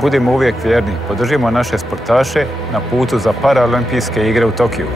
Budimo uvijek vjerni, podržimo naše sportaše na putu za Paralimpijske igre u Tokiju.